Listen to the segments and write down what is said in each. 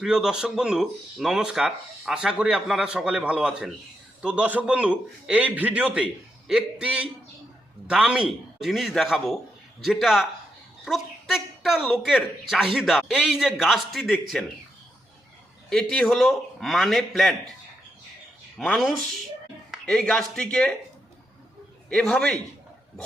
প্রিয় দর্শক বন্ধু, নমস্কার। আশা করি আপনারা সকলে ভালো আছেন। তো দর্শক বন্ধু, এই ভিডিওতে একটি দামি জিনিস দেখাবো, যেটা প্রত্যেকটা লোকের চাহিদা। এই যে গাছটি দেখছেন, এটি হলো মানে প্ল্যান্ট। মানুষ এই গাছটিকে এভাবেই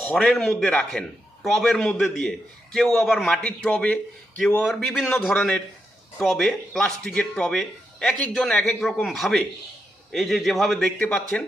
ঘরের মধ্যে রাখেন, টবের মধ্যে দিয়ে। কেউ আবার মাটির টবে, কেউ আবার বিভিন্ন ধরনের টবে, প্লাস্টিকের টবে এক একজন এক এক রকম ভাবে, এই যে যেভাবে দেখতে পাচ্ছেন,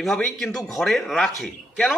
এভাবেই কিন্তু ঘরে রাখে। কেন?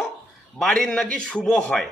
বাড়ির নাকি শুভ হয়।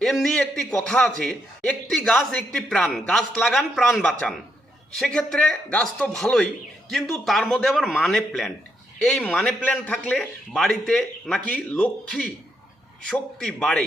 এমনি একটি কথা আছে, একটি গাছ একটি প্রাণ, গাছ লাগান, প্রাণ বাঁচান। সেক্ষেত্রে গাছ তো ভালোই, কিন্তু তার মধ্যে আবার মানে প্ল্যান্ট এই মানে প্ল্যান্ট থাকলে বাড়িতে নাকি লক্ষ্মী শক্তি বাড়ে,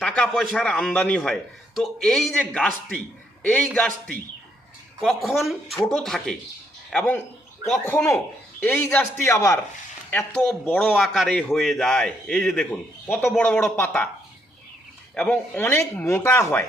টাকা পয়সার আমদানি হয়। তো এই যে গাছটি, এই গাছটি কখন ছোট থাকে এবং কখনো এই গাছটি আবার এত বড় আকারে হয়ে যায়। এই যে দেখুন, কত বড় বড় পাতা। এবং অনেক মোটা হয়,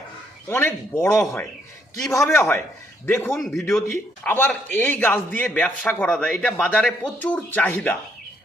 অনেক বড় হয়। কীভাবে হয়? দেখুন ভিডিওটি। আবার এই গাছ দিয়ে ব্যবসা করা যায়। এটা বাজারে প্রচুর চাহিদা।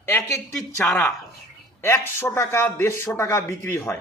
এক একটি চারা একশো টাকা, দেড়শো টাকা বিক্রি হয়।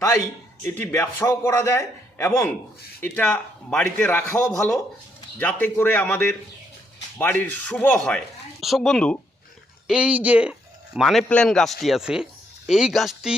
তাই এটি ব্যবসাও করা যায় এবং এটা বাড়িতে রাখাও ভালো, যাতে করে আমাদের বাড়ির শুভ হয়। দর্শক বন্ধু, এই যে মানে প্ল্যান গাছটি আছে, এই গাছটি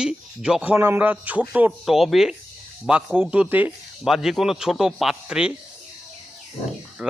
যখন আমরা ছোট টবে বা কৌটোতে বা যে কোনো ছোট পাত্রে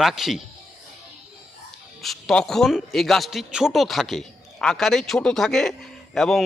রাখি, তখন এই গাছটি ছোট থাকে, আকারে ছোট থাকে এবং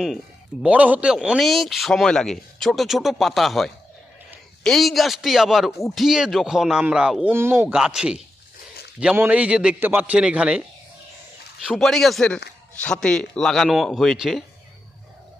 বড় হতে অনেক সময় লাগে। ছোট ছোট পাতা হয়। এই গাছটি আবার উঠিয়ে যখন আমরা অন্য গাছে, যেমন এই যে দেখতে পাচ্ছেন এখানে, সুপারি গাছের সাথে লাগানো হয়েছে,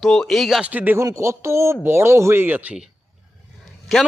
তো এই গাছটি দেখুন কত বড় হয়ে গেছে। কেন?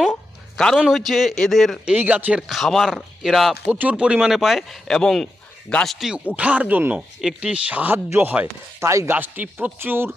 কারণ হচ্ছে এদের এই গাছের খাবার এরা প্রচুর পরিমাণে পায় এবং গাছটি উঠার জন্য একটি সাহায্য হয়। তাই গাছটি প্রচুর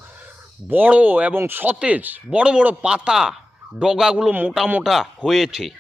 বড় এবং সতেজ, বড় বড় পাতা ডগাগুলো মোটা মোটা হয়েছে।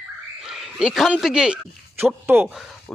এখান থেকে ছোট্ট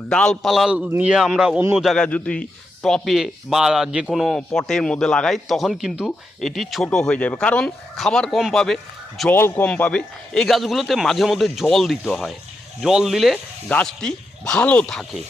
ডালপালা নিয়ে আমরা অন্য জায়গায় যদি টপে বা যে কোনো পটের মধ্যে লাগাই, তখন কিন্তু এটি ছোট হয়ে যাবে। কারণ খাবার কম পাবে, জল কম পাবে। এই গাছগুলোতে মাঝে মধ্যে জল দিতে হয়। জল দিলে গাছটি ভালো থাকে।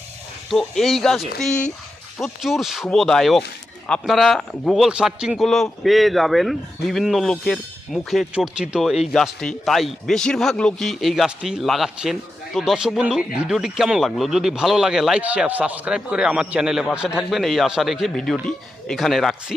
তো এই গাছটি প্রচুর শুভদায়ক। আপনারা গুগল সার্চিং করলেও পেয়ে যাবেন। বিভিন্ন লোকের মুখে চর্চিত এই গাছটি। তাই বেশিরভাগ লোকই এই গাছটি লাগাচ্ছেন। তো দর্শক বন্ধু, ভিডিওটি কেমন লাগল? যদি ভালো লাগে লাইক শেয়ার সাবস্ক্রাইব করে আমার চ্যানেলে পাশে থাকবেন। এই আশা রেখে ভিডিওটি এখানে রাখছি।